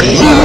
yeah